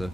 is?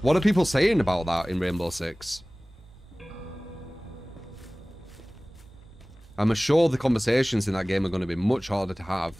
What are people saying about that in Rainbow Six? I'm sure the conversations in that game are going to be much harder to have.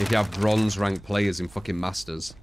If you have bronze rank players in fucking Masters.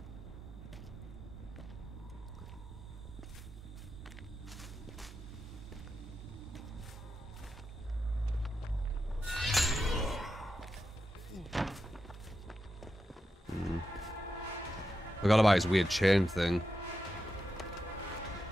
I forgot about his weird chain thing.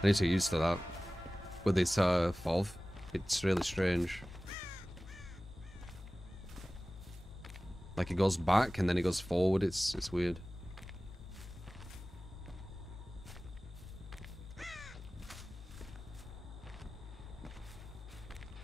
I need to get used to that. With this uh, valve. It's really strange. Like it goes back and then it goes forward. It's it's weird.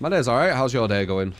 My day's alright. How's your day going?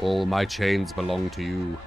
All my chains belong to you.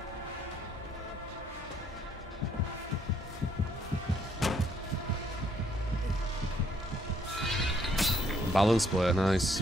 Balance player, nice.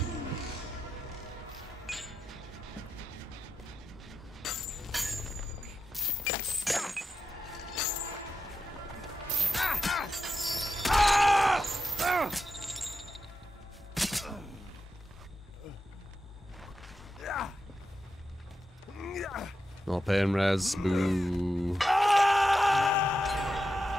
Res, boo.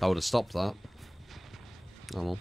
I would have stopped that. Oh well.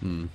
Hmm.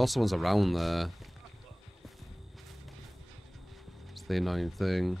Know someone's around there. It's the annoying thing.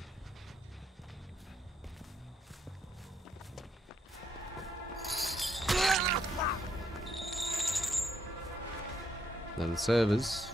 Then the servers.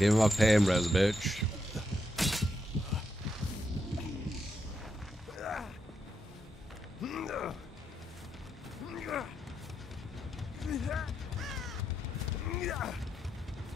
Give him my pain res, bitch.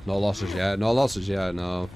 No losses yet. No losses yet. No.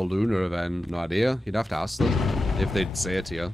No lunar event. No idea. You'd have to ask them if they'd say it to you.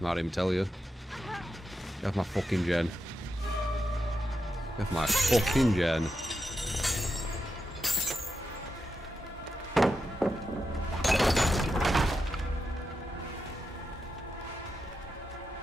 Not even tell you. You have my fucking gen. You have my fucking gen.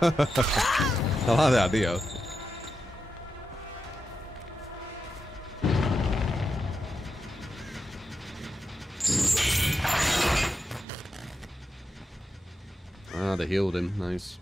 I like the idea. They healed him. Nice.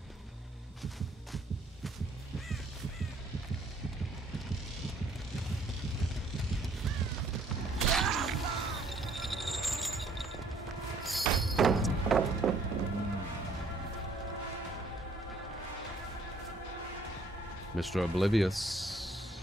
Mr. Oblivious.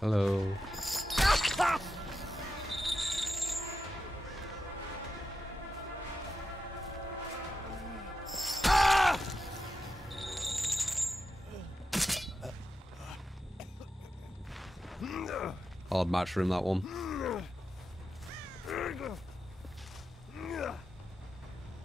Hello. hard match for him, that one.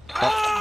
Ah!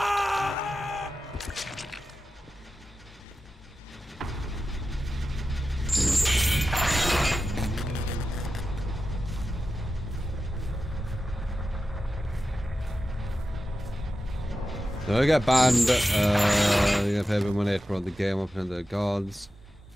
I get banned. Uh, you have to pay a bit money to run the game up into the gods.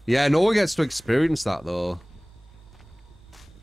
Yeah, no one gets to experience that though.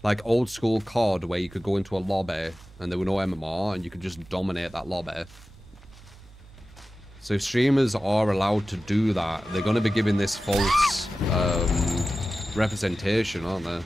Like old school COD where you could go into a lobby and there were no MMR and you could just dominate that lobby. So if streamers are allowed to do that, they're going to be giving this false um, representation, aren't they?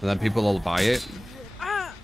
And then people will buy it.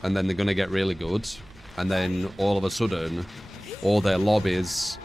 And then they're going to get really good and then all of a sudden, all their lobbies,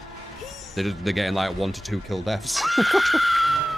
they're, they're getting like one to two kill deaths.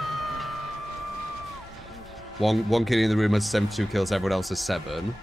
one one kid in the room has 72 kills, everyone else has seven.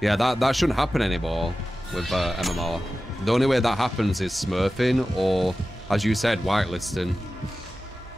Yeah, that, that shouldn't happen anymore with uh, MMR. The only way that happens is smurfing or, as you said, whitelisting.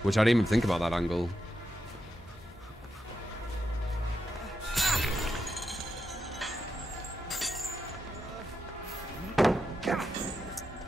Which I didn't even think about that angle.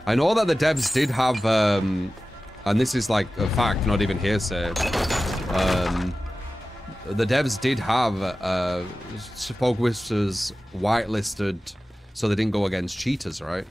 I know that the devs did have, um, and this is like a fact, not even hearsay. Um, the devs did have uh, Fog Whispers whitelisted so they didn't go against cheaters, right?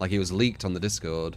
Like he was leaked on the Discord.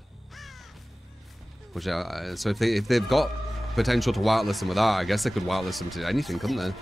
Which, uh, so if they if they've got potential to whitelist them with that, I guess they could whitelist them to anything, couldn't they?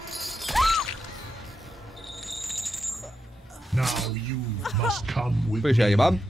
Now you must come with Appreciate me. you, man.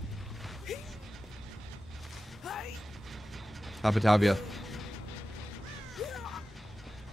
Happy to have you.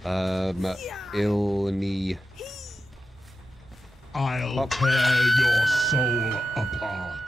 Um, Ilni. I'll tear your soul apart.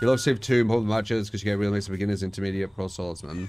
You love Civ 2 more matches because you get real mix of beginners, intermediate, pro swordsman.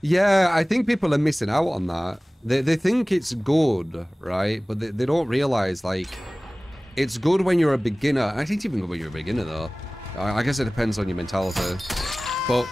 Yeah, I think people are missing out on that. They, they think it's good, right? But they, they don't realize, like, it's good when you're a beginner. I think it's even good when you're a beginner, though. I, I guess it depends on your mentality. But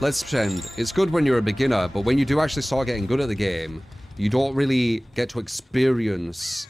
let's pretend it's good when you're a beginner, but when you do actually start getting good at the game, you don't really get to experience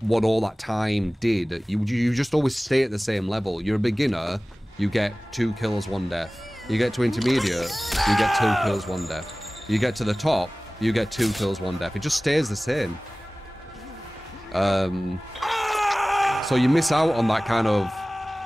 what all that time did. You, you just always stay at the same level. You're a beginner, you get two kills, one death. You get to intermediate, you get two kills, one death. You get to the top, you get two kills, one death. It just stays the same. Um, so you miss out on that kind of,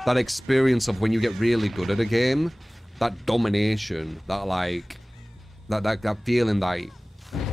that experience of when you get really good at a game, that domination, that like, that, that, that feeling like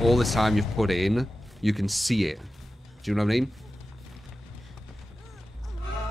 all the time you've put in, you can see it. Do you know what I mean?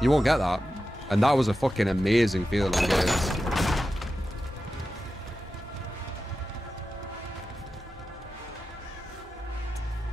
You won't get that. And that was a fucking amazing feeling on games.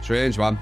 Strange, man.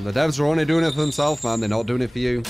The devs are only doing it for themselves, man. They're not doing it for you.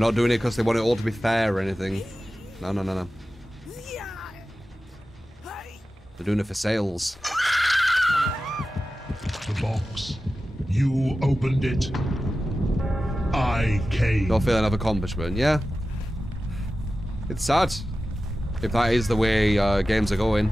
They're not doing it because they want it all to be fair or anything. No, no, no, no. They're doing it for sales. The box. You opened it. I came. Not feeling of accomplishment, yeah. It's sad. If that is the way uh, games are going.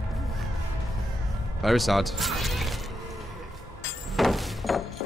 Very sad.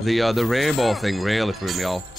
The uh, the rainbow thing really threw me off.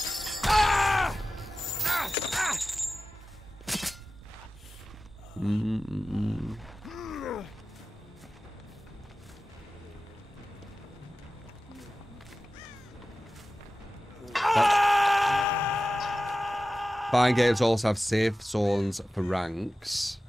Fine games also have safe zones for ranks.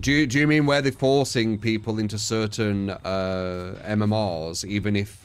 Do you, do you mean where they're forcing people into certain uh, MMRs, even if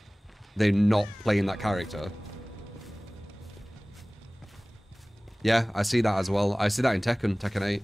they're not playing that character? Yeah, I see that as well. I see that in Tekken, Tekken 8.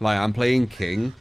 Like, I'm playing King,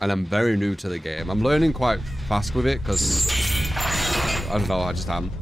and I'm very new to the game. I'm learning quite fast with it, because, I don't know, I just am.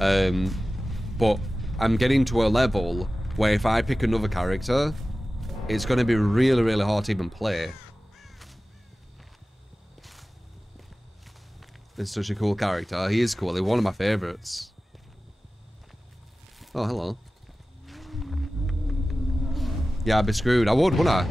Um, but I'm getting to a level where if I pick another character, it's going to be really, really hard to even play. It's such a cool character. He is cool. He's one of my favorites. Oh, hello. Yeah, I'd be screwed. I would, wouldn't I?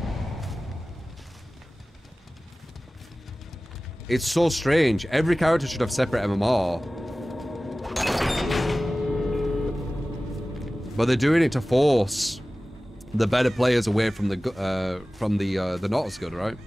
It's so strange. Every character should have separate MMR. But they're doing it to force the better players away from the uh, from the uh, the not as good, right?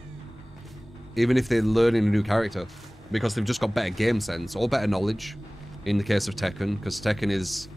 Even if they're learning a new character. because they've just got better game sense or better knowledge in the case of Tekken, because Tekken is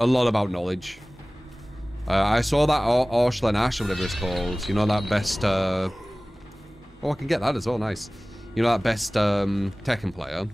a lot about knowledge. Uh, I saw that Arslan Ash, or whatever it's called. You know, that best... Uh... Oh, I can get that as well. Nice. You know, that best um, Tekken player.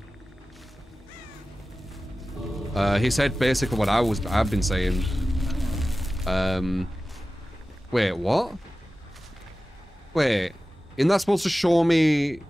Uh, he said basically what I was, I've been saying. Um, wait, what? Wait, isn't that supposed to show me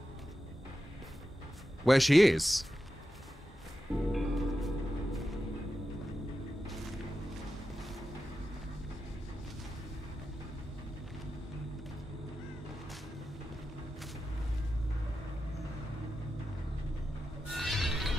where she is?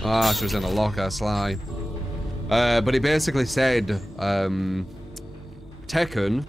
Ah, she was in a locker, Sly. Uh, but he basically said, um, Tekken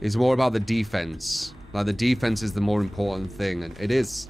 is more about the defense. Like, the defense is the more important thing, and it is.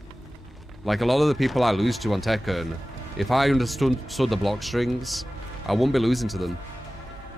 Like, a lot of the people I lose to on Tekken, if I understood, the block strings, I wouldn't be losing to them.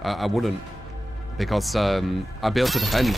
I, I wouldn't. Because um, I'd be able to defend.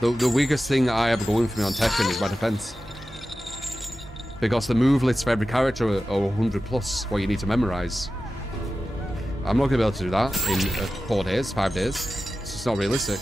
The, the weakest thing I have going for me on Tekken is my defense. Because the move lists for every character are, are 100 plus what you need to memorize. I'm not going to be able to do that in uh, four days, five days. It's just not realistic.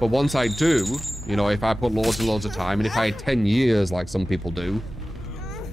But once I do, you know, if I put loads and loads of time, and if I had 10 years like some people do,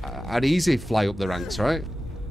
I'd easily fly up the ranks, right?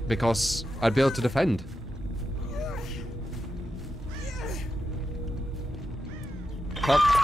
Because I'd be able to defend. Fuck.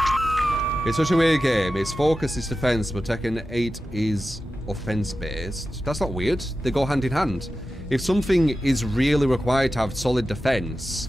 It's such a weird game. Its focus is defense, but Tekken 8 is offense-based. That's not weird. They go hand in hand. If something is really required to have solid defense,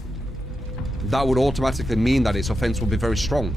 that would automatically mean that its offense will be very strong.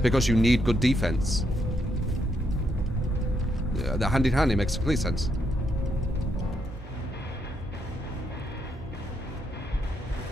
Because you need good defense. Yeah, the hand in hand, it makes complete sense.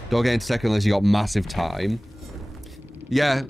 Don't get into Tekken unless you got massive time. Yeah,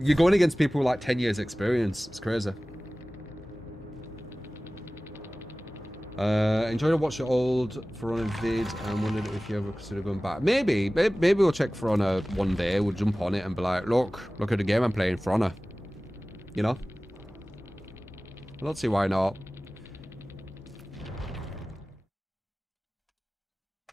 you're going against people with like 10 years experience. It's crazy. Uh, enjoyed to watch your old Honor vid and wondered if you ever consider going back. Maybe, maybe, we'll check Honor one day. We'll jump on it and be like, look, look at the game I'm playing, Honor. You know? I don't see why not.